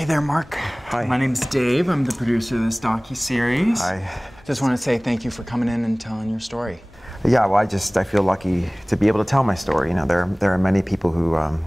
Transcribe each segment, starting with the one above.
Hey there, Mark. Hi. My name's Dave. I'm the producer of this docu-series. Hi. Just want to say thank you for coming in and telling your story. Yeah, well, I just I feel lucky to be able to tell my story. You know, there there are many people who um,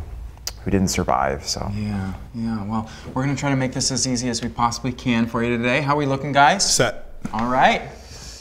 who didn't survive. So Yeah, yeah. Well, we're gonna try to make this as easy as we possibly can for you today. How are we looking, guys? Set. All right.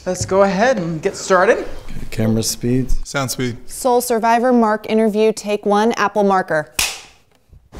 Let's go ahead and get started. Camera speeds. Sound speed. Sole survivor Mark interview take one Apple marker.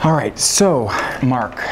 All right. So, Mark,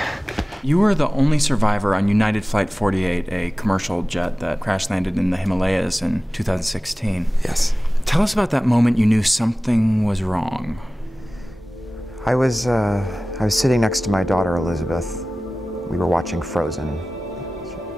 you were the only survivor on United Flight 48, a commercial jet that crash landed in the Himalayas in 2016. yes, Tell us about that moment you knew something was wrong. I was uh, I was sitting next to my daughter Elizabeth. We were watching Frozen.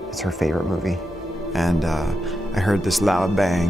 It's her favorite movie, and uh, I heard this loud bang,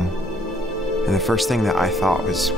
and the first thing that I thought was,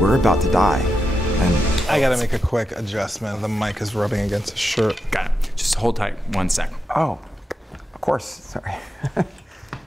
we're about to die, and I gotta make a quick adjustment. The mic is rubbing against the shirt. Got it. Just hold tight one sec. oh, of course, sorry.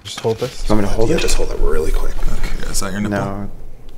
Just hold this. I'm gonna hold yeah, it? just hold it really quick. Okay, is that your nipple? No.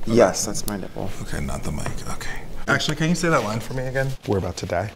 Yes, that's my nipple. Okay, not the mic. Okay. Actually, can you say that line for me again? We're about to die.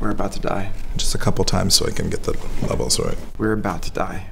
We're about to die. Just a couple times so I can get the levels right. We're about to die.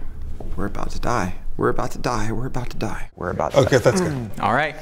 We're about to die. We're about to die. We're about to die. We're about to Okay, die. that's good. All right.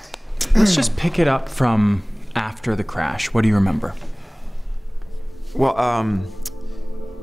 Let's just pick it up from after the crash. What do you remember? Well, um,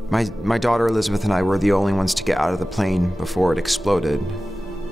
my my daughter Elizabeth and I were the only ones to get out of the plane before it exploded.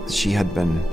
She had been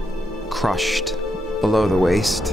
crushed below the waist,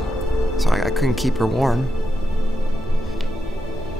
so I, I couldn't keep her warm.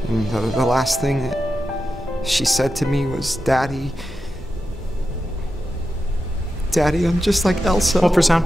And the, the last thing she said to me was, "Daddy, Daddy, I'm just like Elsa." Hold for sound.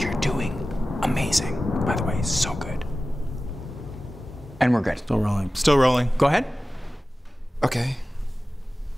You're doing amazing, by the way. So good. And we're good. Still rolling. Still rolling. Go ahead. Okay.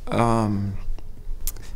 Um,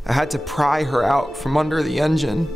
I had to pry her out from under the engine.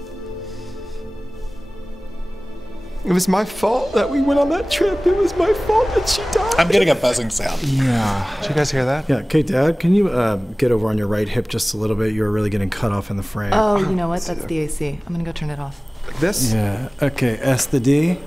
It was my fault that we went on that trip. It was my fault that she died. I'm getting a buzzing sound. Yeah. Did you guys hear that? Yeah, okay, Dad, can you uh, get over on your right hip just a little bit? You're really getting cut off in the frame. Oh, you know what? That's the AC. I'm gonna go turn it off. This? Yeah, okay, S the D,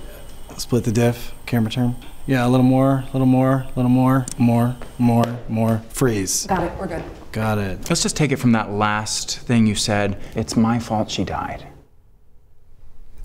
split the diff, camera turn. Yeah, a little more, a little more, a little more, more, more, more. Freeze. Got it. We're good. Got it. Let's just take it from that last thing you said. It's my fault she died.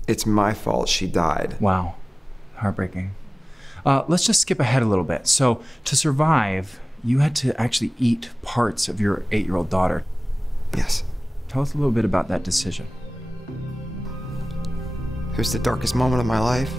It's my fault she died. Wow. Heartbreaking. Uh, let's just skip ahead a little bit. So, to survive, you had to actually eat parts of your eight year old daughter. Yes. Tell us a little bit about that decision. It was the darkest moment of my life.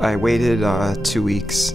I waited uh, two weeks.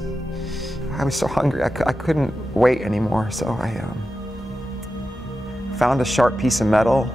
I was so hungry, I, couldn't wait anymore, so I um, found a sharp piece of metal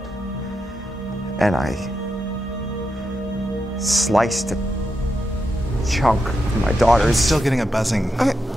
and I sliced a chunk of my daughter's. Still getting a buzzing.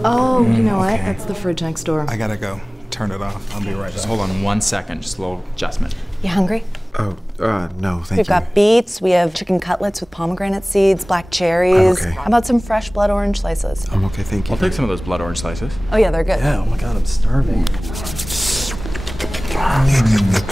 Oh, you know what? That's the fridge next door. I gotta go. Turn it off. I'll be right Just back. hold on one second, just a little adjustment. You hungry? Oh, uh, no, thank you. We've got beets, we have chicken cutlets with pomegranate seeds, black cherries. okay. How about some fresh blood orange slices? I'm okay, thank you. I'll take some of those blood orange slices. Oh yeah, they're good. Yeah, oh my god, I'm starving.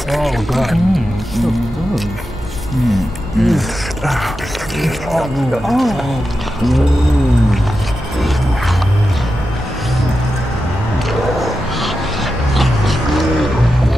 Oh god.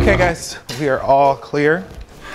Okay, guys, we are all clear.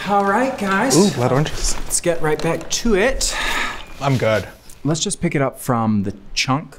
All right, guys. Ooh, blood oranges. Let's get right back to it. I'm good. Let's just pick it up from the chunk.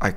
I,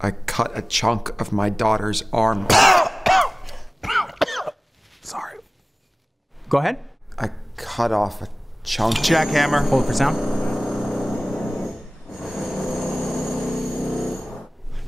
I cut a chunk of my daughter's arm. Sorry. Go ahead. I cut off a chunk. Jackhammer. Hold it for sound.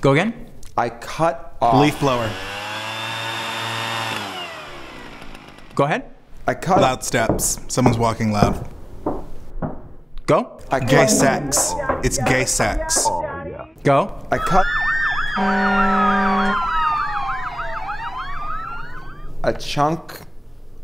Go again. I cut off. Leaf blower. Go ahead. I cut. Loud steps. Someone's walking loud. Go. I Gay cut. sex. It's gay sex. Go. I cut. A chunk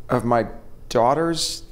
of my daughter's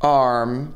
arm,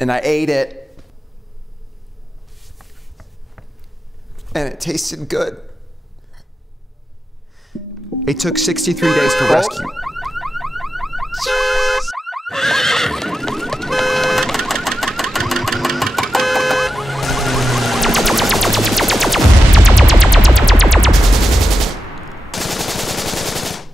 and I ate it, and it tasted good. It took 63 days to rescue.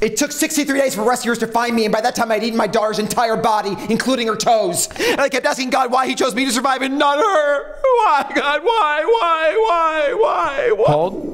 It took 63 days for rescuers to find me, and by that time I'd eaten my daughter's entire body, including her toes. And I kept asking God why he chose me to survive and not her. Why, God, why, why, why, why, why? Hold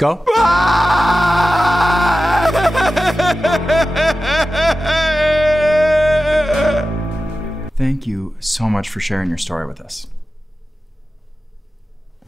Go. Thank you so much for sharing your story with us.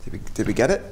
Did we, did we get it?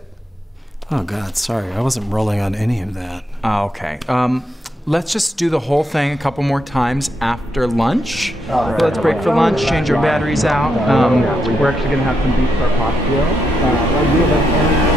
Oh God, sorry, I wasn't rolling on any of that. Ah, Okay. Um, let's just do the whole thing a couple more times after lunch. Let's break for lunch, change our batteries out. Um, we're actually gonna have some beef carpaccio. Uh,